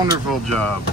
Wonderful job.